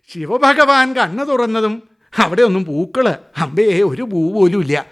ശിവഭഗവാൻ കണ്ണു തുറന്നതും അവിടെ ഒന്നും പൂക്കൾ അമ്പേ ഒരു പൂ പോലും ഇല്ല.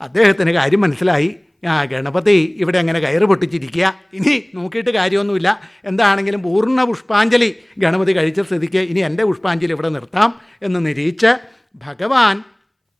അദ്ദേഹത്തിന് കാര്യം മനസ്സിലായി. ആ ഗണപതി ഇവിടെ അങ്ങനെ കയറ് പൊട്ടിച്ചിരിക്കുക. ഇനി നോക്കിയിട്ട് കാര്യമൊന്നുമില്ല. എന്താണെങ്കിലും പൂർണ പുഷ്പാഞ്ജലി ഗണപതി കഴിച്ച സ്ഥിതിക്ക് ഇനി എന്റെ പുഷ്പാഞ്ജലി ഇവിടെ നിർത്താം എന്ന് നിരീച്ച് ഭഗവാൻ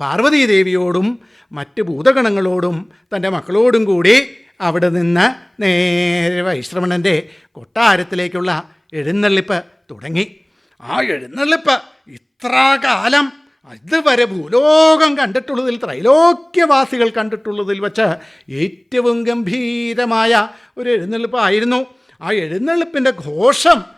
പാർവതീദേവിയോടും മറ്റ് ഭൂതഗണങ്ങളോടും തന്റെ മക്കളോടും കൂടി അവിടെ നിന്ന് നേരെ വൈശ്രവണന്റെ കൊട്ടാരത്തിലേക്കുള്ള എഴുന്നള്ളിപ്പ് തുടങ്ങി. ആ എഴുന്നള്ളിപ്പ ഇത്ര കാലം ഇതുവരെ ഭൂലോകം കണ്ടിട്ടുള്ളതിൽ ത്രൈലോക്യവാസികൾ കണ്ടിട്ടുള്ളതിൽ വച്ച് ഏറ്റവും ഗംഭീരമായ ഒരു എഴുന്നള്ളിപ്പായിരുന്നു. ആ എഴുന്നള്ളിപ്പിന്റെ ഘോഷം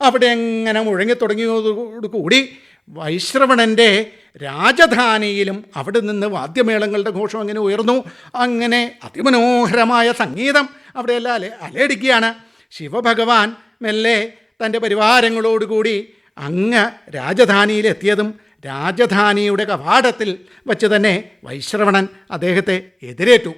അവിടെ എങ്ങനെ മുഴങ്ങിത്തുടങ്ങിയതോടുകൂടി വൈശ്രവണന്റെ രാജധാനിയിലും അവിടെ നിന്ന് വാദ്യമേളങ്ങളുടെ ഘോഷം അങ്ങനെ ഉയർന്നു. അങ്ങനെ അതിമനോഹരമായ സംഗീതം അവിടെയെല്ലാം അല അലയടിക്കുകയാണ്. ശിവഭഗവാൻ മെല്ലെ തന്റെ പരിവാരങ്ങളോടുകൂടി അങ്ങ് രാജധാനിയിലെത്തിയതും രാജധാനിയുടെ കവാടത്തിൽ വച്ച് തന്നെ വൈശ്രവണൻ അദ്ദേഹത്തെ എതിരേറ്റു.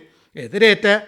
എതിരേറ്റ്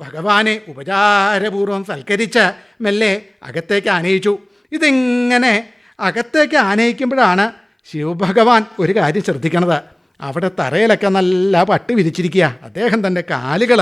ഭഗവാനെ ഉപചാരപൂർവം സൽക്കരിച്ച് മെല്ലെ അകത്തേക്ക് ആനയിച്ചു. ഇതിങ്ങനെ അകത്തേക്ക് ആനയിക്കുമ്പോഴാണ് ശിവഭഗവാൻ ഒരു കാര്യം ശ്രദ്ധിക്കണത്. അവിടെ തറയിലൊക്കെ നല്ല പട്ട് വിരിച്ചിരിക്കുക. അദ്ദേഹം തന്റെ കാലുകൾ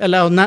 എല്ലാം ഒന്ന്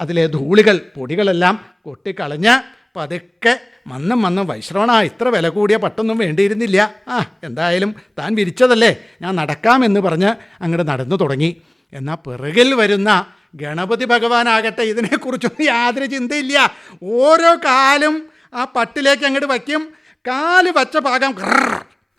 അതിലെ ധൂളികൾ പൊടികളെല്ലാം കൊട്ടിക്കളഞ്ഞ് പതുക്കെ മന്നം മന്നം വൈശ്രവണ ഇത്ര വില കൂടിയ പട്ടൊന്നും വേണ്ടിയിരുന്നില്ല. ആ എന്തായാലും താൻ വിരിച്ചതല്ലേ? ഞാൻ നടക്കാമെന്ന് പറഞ്ഞ് അങ്ങോട്ട് നടന്നു തുടങ്ങി. എന്നാൽ പിറകിൽ വരുന്ന ഗണപതി ഭഗവാനാകട്ടെ ഇതിനെക്കുറിച്ചൊന്നും യാതൊരു ചിന്തയില്ല. ഓരോ കാലും ആ പട്ടിലേക്ക് അങ്ങോട്ട് വയ്ക്കും. കാൽ വച്ച ഭാഗം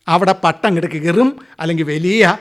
അവിടെ പട്ടങ്ങോട്ട് കീറും. അല്ലെങ്കിൽ വലിയ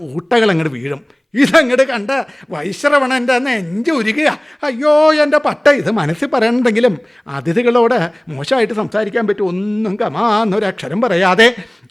ഊട്ടകൾ അങ്ങോട്ട് വീഴും. ഇതങ്ങോട്ട് കണ്ട വൈശ്രവണന്റെ നെഞ്ച് ഉരുകുക അയ്യോ എന്റെ പട്ട ഇത് മനസ്സിൽ പറയണമെങ്കിലും അതിഥികളോട് മോശമായിട്ട് സംസാരിക്കാൻ പറ്റും ഒന്നും കമാന്നൊരക്ഷരം പറയാതെ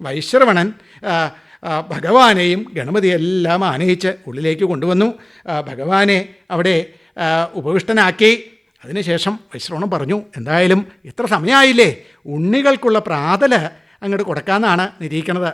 വൈശ്രവണൻ ഭഗവാനെയും ഗണപതിയെല്ലാം ആനയിച്ച് ഉള്ളിലേക്ക് കൊണ്ടുവന്നു. ഭഗവാനെ അവിടെ ഉപവിഷ്ടനാക്കി. അതിനുശേഷം വൈശ്രവണം പറഞ്ഞു എന്തായാലും ഇത്ര സമയമായില്ലേ ഉണ്ണികൾക്കുള്ള പ്രാതൽ അങ്ങോട്ട് കൊടുക്കാമെന്നാണ് നിരീക്കണത്.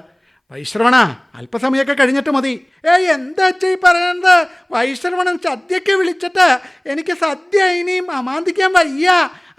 വൈശ്രവണ അല്പസമയമൊക്കെ കഴിഞ്ഞിട്ട് മതി. ഏയ് എന്താ ഈ പറയണത്? വൈശ്രവണൻ സദ്യയ്ക്ക് വിളിച്ചിട്ട് എനിക്ക് സദ്യ ഇനിയും അമാന്തിക്കാൻ വയ്യ.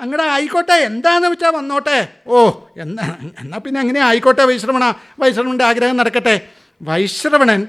അങ്ങടെ ആയിക്കോട്ടെ എന്താന്ന് വെച്ചാൽ വന്നോട്ടെ. ഓ എന്നാ എന്നാൽ പിന്നെ അങ്ങനെ ആയിക്കോട്ടെ വൈശ്രവണ. വൈശ്രവണന്റെ ആഗ്രഹം നടക്കട്ടെ. വൈശ്രവണൻ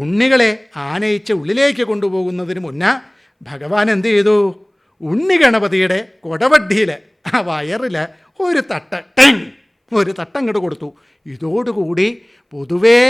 ഉണ്ണികളെ ആനയിച്ച് ഉള്ളിലേക്ക് കൊണ്ടുപോകുന്നതിന് മുന്നേ ഭഗവാൻ എന്ത് ചെയ്തു? ഉണ്ണി ഗണപതിയുടെ കൊടവട്ടിയിൽ ആ വയറിൽ ഒരു തട്ട ടെങ് ഒരു തട്ടങ്ങോട്ട് കൊടുത്തു. ഇതോടുകൂടി പൊതുവേ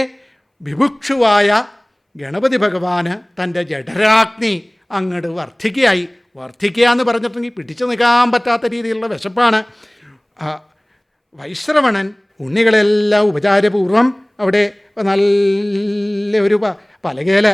വിഭുക്ഷുവായ ഗണപതി ഭഗവാന് തന്റെ ജഠരാഗ്നി അങ്ങോട്ട് വർദ്ധിക്കുകയായി വർദ്ധിക്കുക എന്ന് പറഞ്ഞിട്ടുണ്ടെങ്കിൽ പിടിച്ചു നിൽക്കാൻ പറ്റാത്ത രീതിയിലുള്ള വിശപ്പാണ്. വൈശ്രവണൻ ഉണ്ണികളെല്ലാം ഉപചാരപൂർവം അവിടെ നല്ല ഒരു പലകയിൽ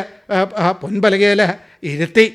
പൊൻപലകേല ഇരുത്തി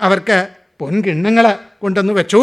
അവർക്ക് പൊൻകിണ്ണങ്ങൾ കൊണ്ടുവന്ന് വെച്ചു.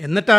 എന്നിട്ട്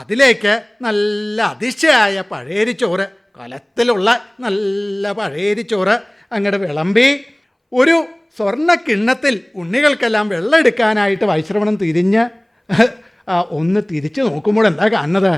അതിലേക്ക് നല്ല അതിശയായ പഴയരിച്ചോറ് കലത്തിലുള്ള നല്ല പഴയരിച്ചോറ് അങ്ങോട്ട് വിളമ്പി. ഒരു സ്വർണ കിണ്ണത്തിൽ ഉണ്ണികൾക്കെല്ലാം വെള്ളം എടുക്കാനായിട്ട് വൈശ്രവണം തിരിഞ്ഞ് ഒന്ന് തിരിച്ചു നോക്കുമ്പോൾ എന്താ കാണുന്നത്?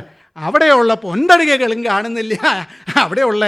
അവിടെയുള്ള പൊന്തടികകളും കാണുന്നില്ല. അവിടെയുള്ള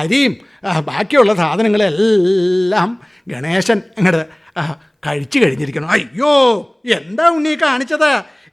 അരിയും ബാക്കിയുള്ള സാധനങ്ങളെല്ലാം ഗണേശൻ അങ്ങോട്ട് കഴിച്ചു കഴിഞ്ഞിരിക്കണം അയ്യോ എന്താ ഉണ്ണി കാണിച്ചത്?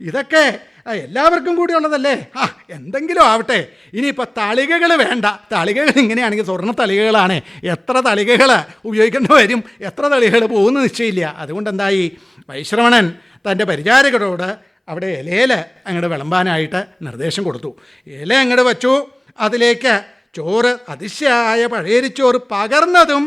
ഇതൊക്കെ എല്ലാവർക്കും കൂടി ഉള്ളതല്ലേ? ആ എന്തെങ്കിലും ആവട്ടെ. ഇനിയിപ്പോൾ തളികകൾ വേണ്ട. തളികകൾ ഇങ്ങനെയാണെങ്കിൽ സ്വർണ തളികകളാണ്. എത്ര തളികകൾ ഉപയോഗിക്കേണ്ടി വരും? എത്ര തളികകൾ പോകുന്ന നിശ്ചയമില്ല. അതുകൊണ്ട് എന്തായി വൈശ്രവണൻ തന്റെ പരിചാരകരോട് അവിടെ ഇലയിൽ അങ്ങോട്ട് വിളമ്പാനായിട്ട് നിർദ്ദേശം കൊടുത്തു. ഇല അങ്ങോട്ട് വച്ചു. അതിലേക്ക് ചോറ് അതിശയായ പഴയരിച്ചോറ് പകർന്നതും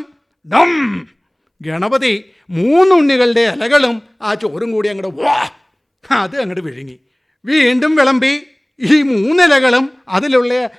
ഡം ഗണപതി മൂന്നുണ്ണികളുടെ ഇലകളും ആ ചോറും കൂടി അങ്ങോട്ട് വാ! അത് അങ്ങോട്ട് വിഴുങ്ങി. വീണ്ടും വിളമ്പി ഈ മൂന്നിലകളും അതിലുള്ള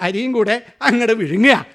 അരിയും കൂടെ അങ്ങോട്ട് വിഴുങ്ങുക.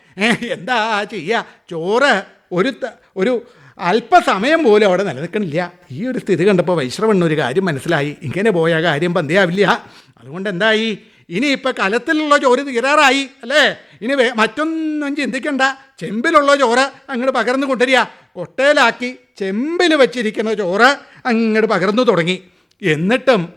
എന്താ ചെയ്യുക ചോറ് ഒരു ഒരു അല്പസമയം പോലും അവിടെ നിലനിൽക്കണില്ല. ഈ ഒരു സ്ഥിതി കണ്ടപ്പോൾ വൈശ്രവണ്ണ ഒരു കാര്യം മനസ്സിലായി. ഇങ്ങനെ പോയ കാര്യം പന്തിയാവില്ല. അതുകൊണ്ട് എന്തായി? ഇനി ഇനിയിപ്പോൾ കലത്തിലുള്ള ചോറ് തീരാറായി അല്ലേ? ഇനി മറ്റൊന്നും ചിന്തിക്കണ്ട. ചെമ്പിലുള്ള ചോറ് അങ്ങോട്ട് പകർന്നു കൊണ്ടുവരിക. കൊട്ടയിലാക്കി ചെമ്പിൽ വെച്ചിരിക്കുന്ന ചോറ് അങ്ങോട്ട് പകർന്നു തുടങ്ങി. എന്നിട്ടും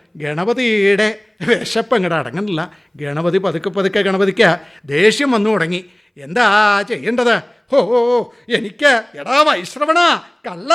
ഗണപതിയുടെ വിശപ്പ് അങ്ങോട്ട് അടങ്ങണില്ല ഗണപതി പതുക്കെ പതുക്കെ ഗണപതിക്ക് ദേഷ്യം വന്നു തുടങ്ങി. എന്താ ചെയ്യേണ്ടത്? ഓ, എനിക്ക് എടാ വൈശ്രവണ കള്ള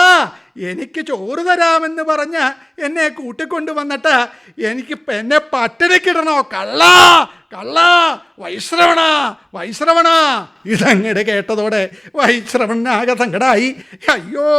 എനിക്ക് ചോറ് തരാമെന്ന് പറഞ്ഞ് എന്നെ കൂട്ടിക്കൊണ്ടു വന്നിട്ട് എനിക്ക് എന്നെ പട്ടിണിക്കിടണോ കള്ള കള്ള വൈശ്രവണ വൈശ്രവണ. ഇതങ്ങട് കേട്ടതോടെ വൈശ്രവണാകെ സങ്കടായി. അയ്യോ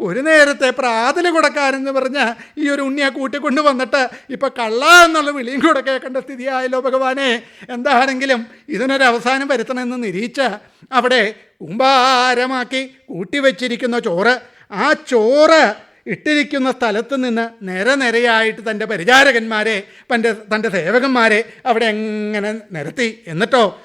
ഒരു നേരത്തെ പ്രാതൽ കൊടുക്കാനെന്ന് പറഞ്ഞ് ഈ ഒരു ഉണ്ണിയെ കൂട്ടിക്കൊണ്ട് വന്നിട്ട് ഇപ്പൊ കള്ള എന്നുള്ള വിളിയും കൂടെ കേൾക്കേണ്ട സ്ഥിതിയായല്ലോ ഭഗവാനെ. എന്താണെങ്കിലും ഇതിനൊരു അവസാനം വരുത്തണമെന്ന് നിരീച്ച് അവിടെ കുമ്പാരമാക്കി കൂട്ടിവെച്ചിരിക്കുന്ന ചോറ് ആ ചോറ് ഇട്ടിരിക്കുന്ന സ്ഥലത്ത് നിന്ന് നിരനിരയായിട്ട് തന്റെ പരിചാരകന്മാരെ തന്റെ തന്റെ സേവകന്മാരെ അവിടെ എങ്ങനെ നിരത്തി. എന്നിട്ടോ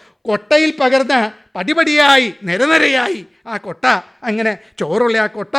കൊട്ടയിൽ പകർന്ന് പടിപടിയായി നിരനിരയായി ആ കൊട്ട അങ്ങനെ ചോറുള്ള ആ കൊട്ട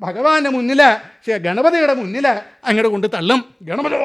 ഭഗവാന്റെ മുന്നിൽ ഗണപതിയുടെ മുന്നിൽ അങ്ങോട്ട് കൊണ്ട് തള്ളും. ഗണപതി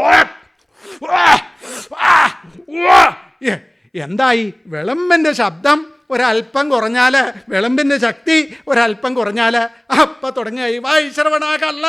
എന്തായി? വിളമ്പന്റെ ശബ്ദം ഒരല്പം കുറഞ്ഞാൽ വിളമ്പിന്റെ ശക്തി ഒരല്പം കുറഞ്ഞാൽ അപ്പം തുടങ്ങി വൈശ്രവണ കള്ള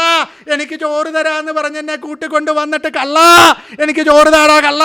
എനിക്ക് ചോറ് തരാമെന്ന് പറഞ്ഞ് എന്നെ കൂട്ടിക്കൊണ്ട് വന്നിട്ട് കള്ള എനിക്ക് ചോറ് താടാ കള്ള.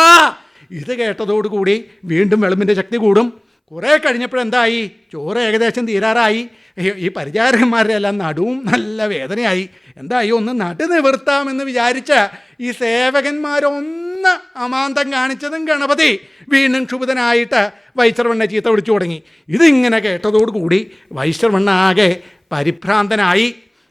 ഇത് കേട്ടതോടുകൂടി വീണ്ടും വിളമ്പിന്റെ ശക്തി കൂടും. കുറേ കഴിഞ്ഞപ്പോഴെന്തായി? ചോറ് ഏകദേശം തീരാറായി. ഈ പരിചാരകന്മാരുടെ എല്ലാം നടുവും നല്ല വേദനയായി. എന്തായി? ഒന്ന് നടു നിവർത്താമെന്ന് വിചാരിച്ച ഈ സേവകന്മാരൊന്ന് അമാന്തം കാണിച്ചതും ഗണപതി വീണ്ടും ക്ഷുഭിതനായിട്ട് വൈശ്രവണ്ണ ചീത്ത വിളിച്ചു തുടങ്ങി. ഇതിങ്ങനെ കേട്ടതോടുകൂടി വൈശ്രവണ്ണ ആകെ പരിഭ്രാന്തനായി.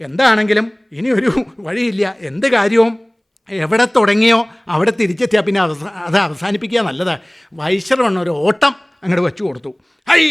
എന്താണെങ്കിലും ഇനി ഒരു വഴിയില്ല. എന്ത് കാര്യവും എവിടെ തുടങ്ങിയോ അവിടെ തിരിച്ചെത്തിയാൽ പിന്നെ അവസാ അത് അവസാനിപ്പിക്കുക നല്ലത്. വൈശ്രവണ്ണ ഒരു ഓട്ടം അങ്ങോട്ട് വെച്ചു കൊടുത്തു. ഹൈ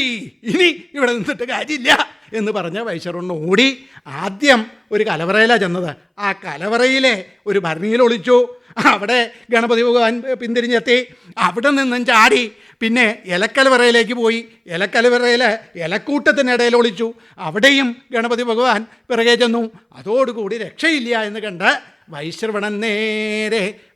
ഇനി ഇവിടെ നിന്നിട്ട് കാര്യമില്ല എന്ന് പറഞ്ഞ വൈശ്വരണ്ണ ഓടി ആദ്യം ഒരു കലവറയിലാണ് ചെന്നത്. ആ കലവറയിലെ ഒരു ഭരണിയിൽ ഒളിച്ചു. അവിടെ ഗണപതി ഭഗവാൻ പിന്തിരിഞ്ഞെത്തി. അവിടെ നിന്നും ചാടി. പിന്നെ ഇലക്കലവറയിലേക്ക് പോയി. ഇലക്കലവറയിൽ ഇലക്കൂട്ടത്തിനിടയിൽ ഒളിച്ചു. അവിടെയും ഗണപതി ഭഗവാൻ പിറകെ ചെന്നു. അതോടുകൂടി രക്ഷയില്ല എന്ന് കണ്ട് വൈശ്രവണൻ നേരെ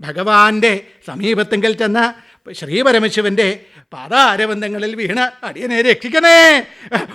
ഭഗവാന്റെ സമീപത്തെങ്കിൽ ചെന്ന് ശ്രീപരമശിവന്റെ പാതാരബന്ധങ്ങളിൽ വീണ് അടിയനെ രക്ഷിക്കണേ.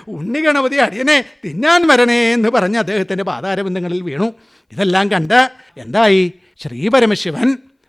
ഉണ്ണി ഗണപതി അടിയനെ തിന്നാൻ വരണേ എന്ന് പറഞ്ഞ് അദ്ദേഹത്തിന്റെ പാതാരബന്ധങ്ങളിൽ വീണു. ഇതെല്ലാം കണ്ട് എന്തായി? ശ്രീപരമശിവൻ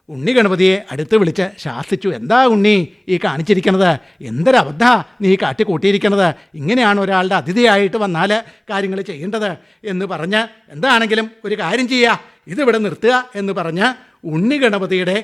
ഉണ്ണി ഗണപതിയെ അടുത്ത് വിളിച്ച് ശാസിച്ചു എന്താ ഉണ്ണി ഈ കാണിച്ചിരിക്കണത്? എന്തൊരബദ്ധ നീ കാട്ടി കൂട്ടിയിരിക്കണത്? ഇങ്ങനെയാണ് ഒരാളുടെ അതിഥിയായിട്ട് വന്നാൽ കാര്യങ്ങൾ ചെയ്യേണ്ടത്? എന്ന് പറഞ്ഞ് എന്താണെങ്കിലും ഒരു കാര്യം ചെയ്യുക ഇതിവിടെ നിർത്തുക എന്ന് പറഞ്ഞ് ഉണ്ണി ഗണപതിയുടെ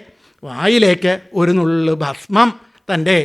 വായിലേക്ക് ഒരു നുള്ളു ഭസ്മം തന്റെ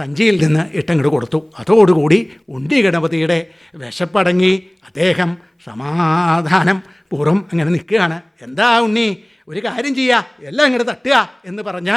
സഞ്ചിയിൽ നിന്ന് ഇട്ടങ്ങോട്ട് കൊടുത്തു. അതോടുകൂടി ഉണ്ണി ഗണപതിയുടെ വിശപ്പടങ്ങി അദ്ദേഹം സമാധാനം പൂർവം അങ്ങനെ നിൽക്കുകയാണ്. എന്താ ഉണ്ണി ഒരു കാര്യം ചെയ്യുക എല്ലാം ഇങ്ങോട്ട് തട്ടുക എന്ന് പറഞ്ഞ്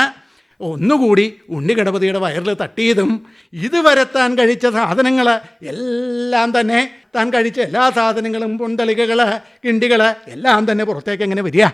ഒന്നുകൂടി ഉണ്ണി ഗണപതിയുടെ വയറിൽ തട്ടിയതും ഇതുവരെ താൻ കഴിച്ച സാധനങ്ങൾ എല്ലാം തന്നെ താൻ കഴിച്ച എല്ലാ സാധനങ്ങളും പൊന്തളികകൾ കിണ്ടികൾ എല്ലാം തന്നെ പുറത്തേക്ക് എങ്ങനെ വരിക.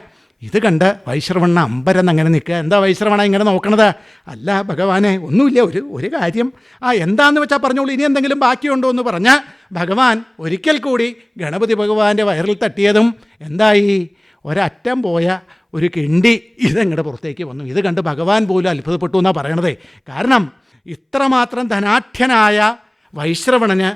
ഇത് കണ്ട് വൈശ്രവണ്ണ അമ്പരന്ന് അങ്ങനെ നിൽക്കുക. എന്താ വൈശ്രവണ ഇങ്ങനെ നോക്കണത്? അല്ല ഭഗവാനെ ഒന്നുമില്ല. ഒരു ഒരു കാര്യം. ആ എന്താന്ന് വെച്ചാൽ പറഞ്ഞോളൂ. ഇനി എന്തെങ്കിലും ബാക്കിയുണ്ടോ എന്ന് പറഞ്ഞ് ഭഗവാൻ ഒരിക്കൽ കൂടി ഗണപതി ഭഗവാന്റെ വയറിൽ തട്ടിയതും എന്തായി? ഒരറ്റം പോയ ഒരു കിണ്ടി ഇതങ്ങടെ പുറത്തേക്ക് വന്നു. ഇത് കണ്ട് ഭഗവാൻ പോലും അത്ഭുതപ്പെട്ടു എന്നാണ് പറയണതേ. കാരണം ഇത്രമാത്രം ധനാഠ്യനായ വൈശ്രവണന്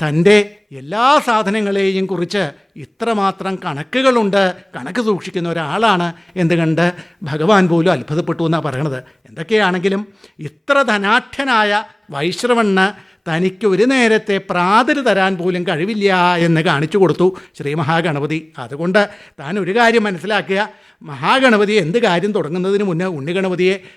തന്റെ എല്ലാ സാധനങ്ങളെയും കുറിച്ച് ഇത്രമാത്രം കണക്കുകളുണ്ട് കണക്ക് സൂക്ഷിക്കുന്ന ഒരാളാണ് എന്ന് കണ്ട് ഭഗവാൻ പോലും അത്ഭുതപ്പെട്ടു എന്നാണ് പറയണത്. എന്തൊക്കെയാണെങ്കിലും ഇത്ര ധനാഠ്യനായ വൈശ്രവണ്ണ് തനിക്ക് ഒരു നേരത്തെ പ്രാതൽ തരാൻ പോലും കഴിവില്ല എന്ന് കാണിച്ചു കൊടുത്തു ശ്രീ മഹാഗണപതി. അതുകൊണ്ട് താൻ ഒരു കാര്യം മനസ്സിലാക്കുക. മഹാഗണപതി എന്ത് കാര്യം തുടങ്ങുന്നതിന് മുന്നേ ഉണ്ണിഗണപതിയെ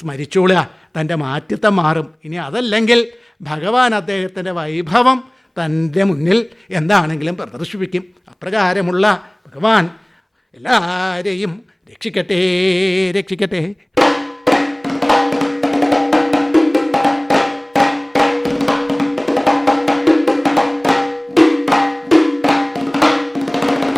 സ്മരിച്ചോളുക. തന്റെ മാറ്റിത്തം മാറും. ഇനി അതല്ലെങ്കിൽ ഭഗവാൻ അദ്ദേഹത്തിന്റെ വൈഭവം തന്റെ മുന്നിൽ എന്താണെങ്കിലും പ്രദർശിപ്പിക്കും. അപ്രകാരമുള്ള ഭഗവാൻ എല്ലാവരെയും രക്ഷിക്കട്ടെ രക്ഷിക്കട്ടെ.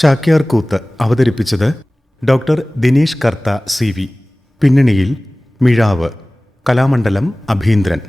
ചാക്യാർ കൂത്ത് അവതരിപ്പിച്ചത് doctor Dinesh Kartha C V. പിന്നണിയിൽ മിഴാവ് കലാമണ്ഡലം അഭീന്ദ്രൻ.